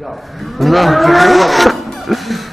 No.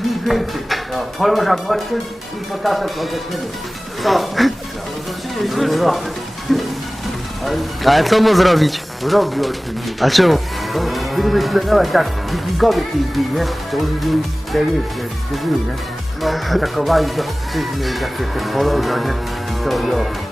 Nic więcej. No, Poloża młodszy i potasek odetniemy. Ale co mu zrobić? Robi oczywiście. A czemu? Gdybyś trenować tak wikingowie tej nie? To oni byli te wiesz, nie? Zgubiły, nie? No. Atakowali to wszyscy jakie te poloża, nie? I to jo.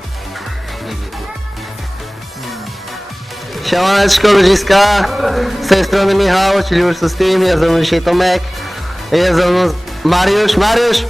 Siemaneczko ludziska, z tej strony Michał, czyli już z tym, jest ze mną dzisiaj Tomek, jest ze mną Mariusz, Mariusz,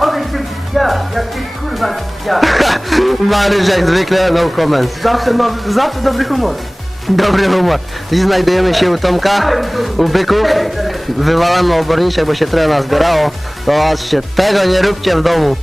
Odejdź się ja, jak ty kurwa ja. Mariusz jak zwykle, no comments. Zawsze, no, zawsze dobry humor. Dobry humor. Dziś znajdujemy się u Tomka, u byków, wywalamy oborniczek, bo się trochę nazbierało, zobaczcie, tego nie róbcie w domu.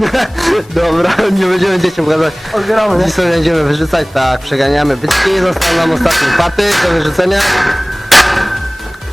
Dobra, nie będziemy dzieciom pokazać. Odbieramy, nie? Dziś sobie będziemy wyrzucać, tak, przeganiamy byczki, został nam ostatni patyk do wyrzucenia.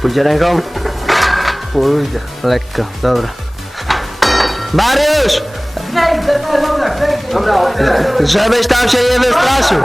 Pójdzie ręką? Pójdzie, lekko, dobra. Mariusz! Dobra, Żebyś tam się nie wystraszył!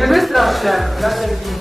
nie wystrasz się.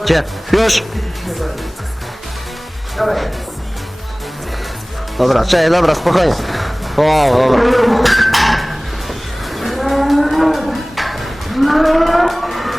Gdzie? Już! Dobra, czekaj, dobra, spokojnie. O, dobra.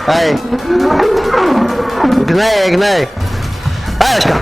Ej! Gnej, gnej! Ejśka!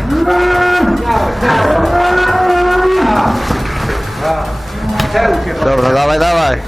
Dobra, dawaj, dawaj!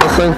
Posuń.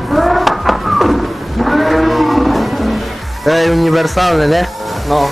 Ej, uniwersalny, nie? No.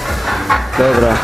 Dobra.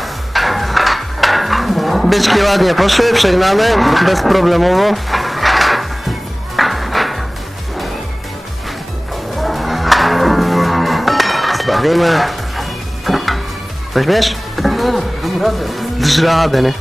Byczki ładnie poszły, przegnane, bezproblemowo. Stawimy. Weźmiesz? Dasz radę, nie?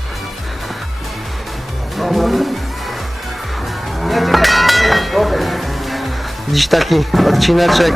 Dziś taki odcineczek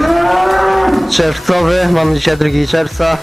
czerwcowy, mamy dzisiaj 2 czerwca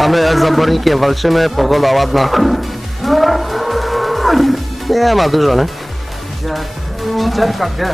a my z zabornikiem walczymy, pogoda ładna nie ma dużo, nie? Czerka, gdzie?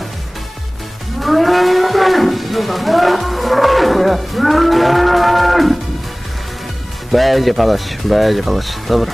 Będzie padać, będzie padać, dobra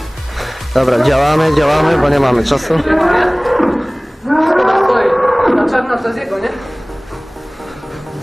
dobra, działamy, działamy, bo nie mamy czasu Szkoda stoi. Na czarna to jest jego, nie?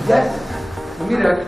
Jest. Mirek.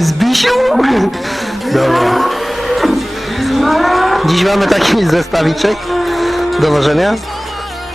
Zbisiu! Dobra. Dziś mamy taki zestawiczek do wożenia.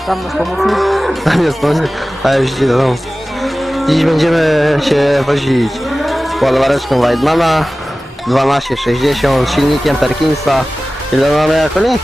Tam nasz pomocnik. Tam jest pomysł, ale już idzie do domu. Dziś będziemy się wozić ładowareczką Weidmana 1260, silnikiem Perkinsa. Ile mamy na koni?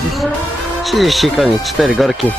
30. 30 koni, 4 gorki.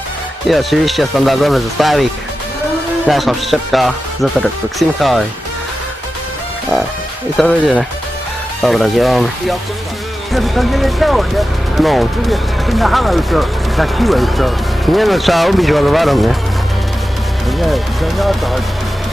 I oczywiście standardowy zestawik. Nasza przyczepka, zatorek Proximka i, i to będzie? Dobra, działamy. Żeby to nie leciało, nie? No, Mówię, ty na hama już to, za siłę już to. nie no, trzeba ubić ładowarą, nie? No nie, to nie o to chodzi.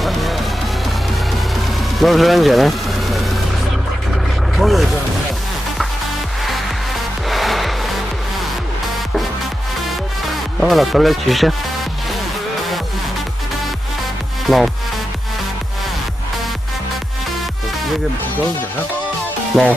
No nie. Dobrze będzie, nie? Mówię, że. Dobra, to leci się. No, Nie wiem, czy dobrze, no? no.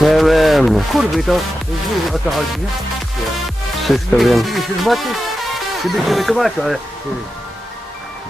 Że nie wiem, Kurwy, to... Wiesz, o co chodzi, nie? wszystko wiem. Nie się zobaczył, byś się wytłumaczył, ale...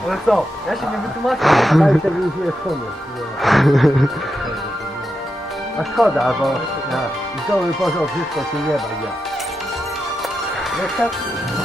Ale co? Ja się nie wytłumaczę, ale koniec. nie. A szkoda, bo ja, i to bym poszło wszystko, tu nie ma ja. Jak tak,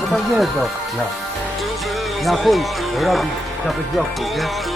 to tak nie jest, no. Ja. Na chuj robi za wyzwioku, nie?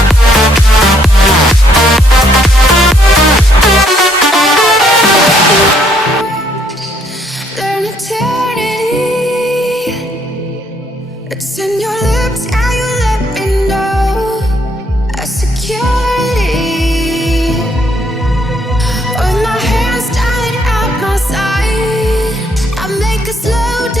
slow down.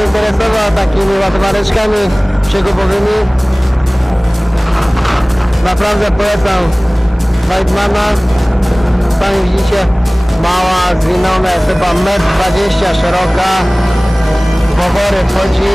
Się interesował takimi ładowareczkami przegubowymi, naprawdę polecam Weidmana. Sami widzicie, mała, zwinona, jest chyba 1,20 m szeroka, powory wchodzi,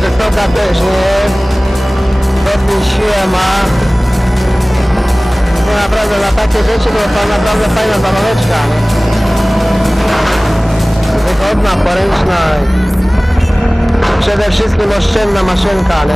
wysoka też nie jest, dosyć siłę ma. No naprawdę na takie rzeczy to jest naprawdę fajna zabaweczka. Wygodna, poręczna. Przede wszystkim oszczędna maszynka, ale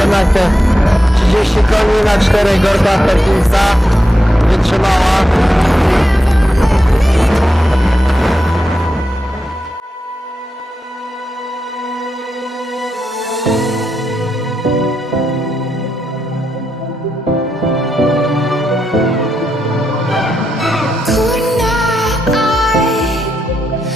jednak te 30 koni na 4 gorkach Perkinsa wytrzymała.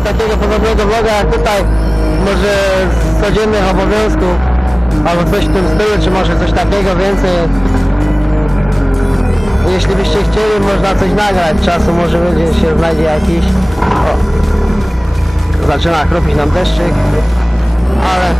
Takiego podobnego vloga jak tutaj, może z codziennych obowiązków, albo coś w tym stylu, czy może coś takiego więcej. Jeśli byście chcieli, można coś nagrać, czasu może będzie się znajdzie jakiś. O, zaczyna chrupić nam deszczyk, ale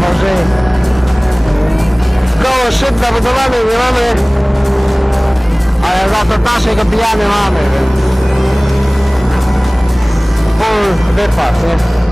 może koło szyb zabudowanych nie mamy, ale za to naszych obijany mamy, więc full wypas, nie?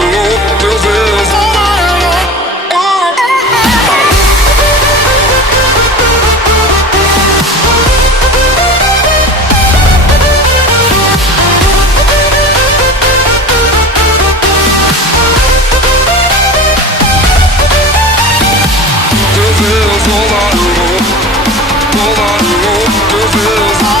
on, move, move, move.